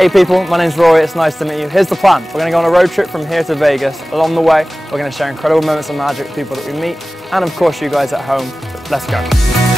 Hey people, my name's Rory, it's nice to meet you. Here's the plan. We're gonna go on a road trip from here to Vegas. Along the way, we're gonna share incredible moments of magic with people that we meet, and of course you guys at home. Let's go.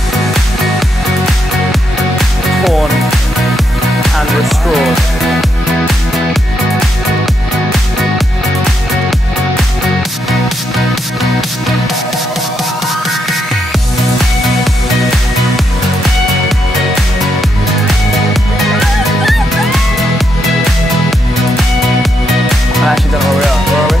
Actually don't know where we are. Where are we?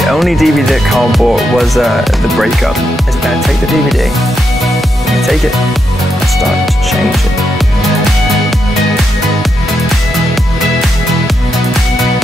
The only DVD that Carl bought was uh, The Breakup. It's gonna take the DVD, take it, and start to change it.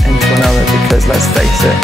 Into another, because let's face it,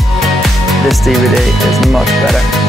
this DVD is much better.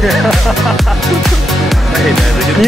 You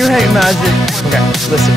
hate magic. Okay, listen.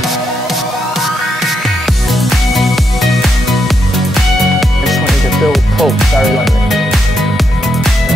I just want you to feel pull very lightly.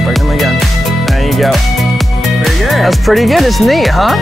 Bring them again. There you go. Very good. That's pretty good. It's neat, huh?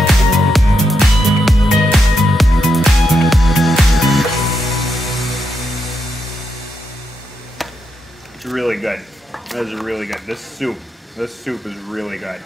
It's really good. That is really good. This soup, this soup is really good.